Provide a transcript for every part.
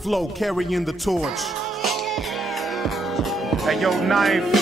Floe carrying the torch. Hey, yo, knife.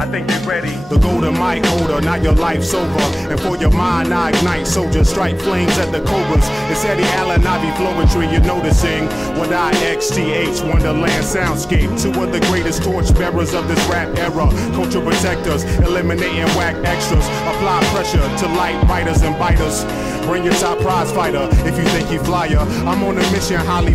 I think they ready. The golden mic holder, now your life's over. And for your mind, I ignite soldiers, strike flames at the cobras. It's Eddie Allen, I be flowetry, you're noticing. What I XTH, Wonderland Soundscape. Two of the greatest torchbearers of this rap era. Culture protectors, eliminating whack extras. Apply pressure to light writers and biters. Bring your top prize fighter if you think you flyer. I'm on a mission highly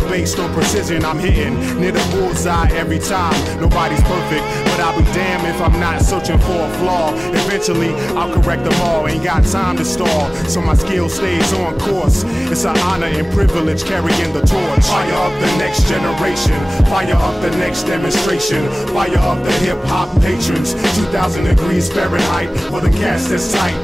based on precision. I'm hitting near the bullseye every time. Nobody's perfect, but I'll be damned if I'm not searching for a flaw. Eventually, I'll correct them all. Ain't got time to stall, so my skill stays on course. It's an honor and privilege carrying the torch. Fire up the next generation. Fire up the next demonstration. Fire up the hip hop patrons. 2000 degrees Fahrenheit for the cast that's tight.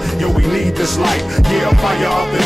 Yo, we need this light. Yeah, fire up the.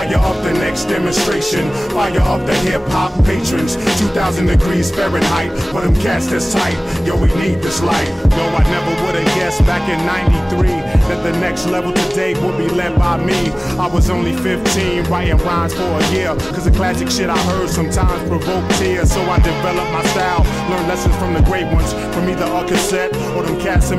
Fire up the next demonstration. Fire up the hip hop patrons. 2000 degrees Fahrenheit for them cats that's tight. Yo, we need this light. Yo, I never would have guessed back in 93 the next level today will be led by me. I was only 15, writing rhymes for a year. Cause the classic shit I heard sometimes provoked tears. So I developed my style, learned lessons from the great ones. From either a cassette or them cats in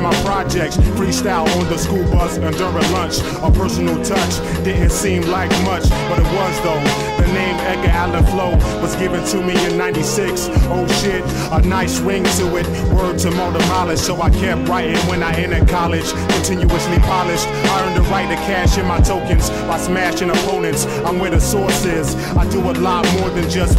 my projects. Freestyle on the school bus and during lunch. A personal touch didn't seem like much, but it was though. The name Edgar Allen Floe was given to me in 96. Oh shit, a nice ring to it. Word to more so I kept writing when I entered college. Continuously polished, I earned the right to cash in my tokens by smashing opponents. I'm where the source is. I do a lot more than just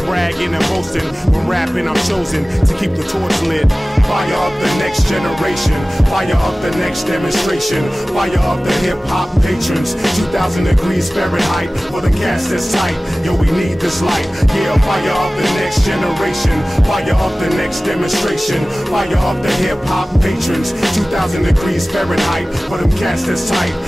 bragging and boasting. When rapping, I'm chosen to keep the torch lit. Fire up the next generation. Fire up the next demonstration. Fire up the hip hop patrons. 2000 degrees Fahrenheit for the cast that's tight. Yo, we need this light. Yeah, fire up the next generation. Fire up the next demonstration. Fire up the hip hop patrons. 2000 degrees Fahrenheit for them cats that's tight.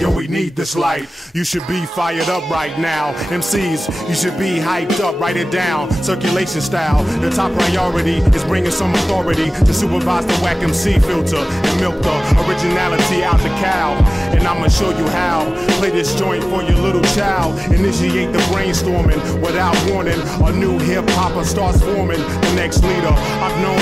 Yo, we need this light. You should be fired up right now. MCs, you should be hyped up. Write it down. Circulation style. The top priority is bringing some authority to supervise the whack MC filter and milk the originality out the cow. And I'ma show you how. Play this joint for your little child. Initiate the brainstorming without warning. A new hip hopper starts forming. The next leader. I've known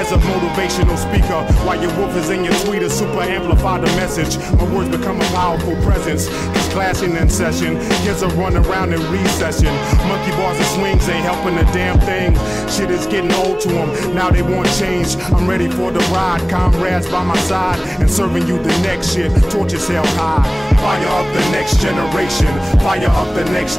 as a motivational speaker. While your wolf is in your tweeter, super amplify the message. My words become a powerful presence. Cause clashing in session. Kids are running around in recession. Monkey bars and swings ain't helping a damn thing. Shit is getting old to them. Now they want change. I'm ready for the ride. Comrades by my side and serving you the next shit. Torches held high. Fire up the next generation. Fire up the next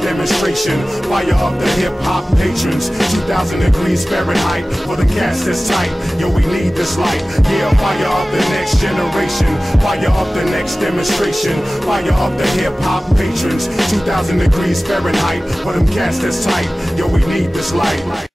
demonstration. Fire up the hip hop patrons. 2000 degrees Fahrenheit for the cast that's tight. Yo, we need this light. Yeah, fire up the next generation. Fire up the next demonstration. Fire up the hip hop patrons. 2000 degrees Fahrenheit for them cats that's tight. Yo, we need this light.